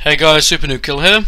Hey guys, SuperNukeKiller here.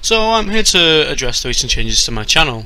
So I'm here to address the recent changes to my channel.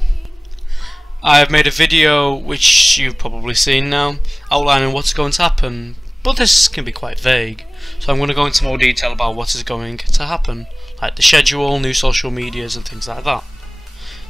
I've made a video, which you've probably seen now, outlining what's going to happen, but this can be quite vague. So I'm going to go into more detail about what is going to happen, like the schedule, new social medias and things like that.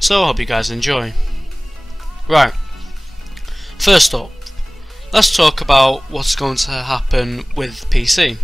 So I hope you guys enjoy. Right, first up, let's talk about what's going to happen with PC.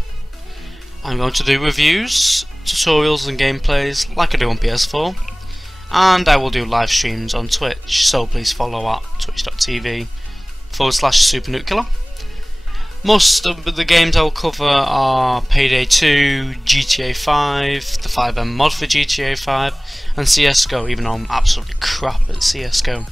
I'm going to do reviews, tutorials and gameplays like I do on PS4 and I will do live streams on Twitch so please follow at twitch.tv forward slash supernukekiller. Most of the games I will cover are Payday 2, GTA 5, the FiveM mod for GTA 5 and CSGO even though I'm absolutely crap at CSGO.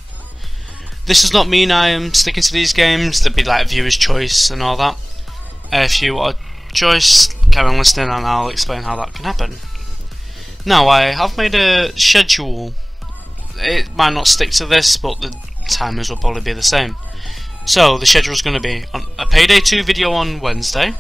This does not mean I am sticking to these games, there'd be like viewer's choice and all that. Uh, if you are choice, carry on listening and I'll explain how that can happen. Now I have made a schedule. It might not stick to this, but the timers will probably be the same. So the schedule is going to be a Payday 2 video on Wednesday,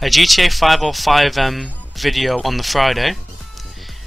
a GTA 5 or FiveM video on the Friday,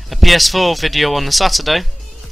a PS4 video on the Saturday,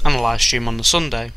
and a live stream on the Sunday.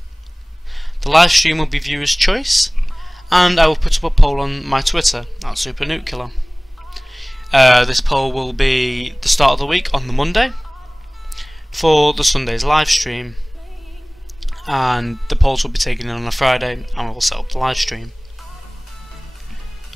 The live stream will be viewer's choice, and I will put up a poll on my Twitter at SuperNukeKiller. Uh, this poll will be the start of the week on the Monday for the Sunday's live stream and the polls will be taken in on a Friday and we'll set up the live stream.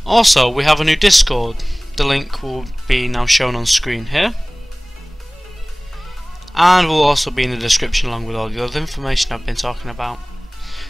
Also we have a new Discord, the link will be now shown on screen here and will also be in the description along with all the other information I've been talking about.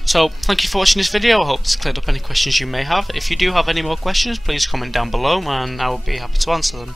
So, thank you for watching this video, I hope this cleared up any questions you may have. If you do have any more questions, please comment down below and I will be happy to answer them.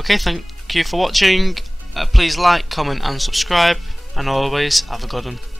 Okay, thank you for watching, uh, please like, comment and subscribe, and always have a good one.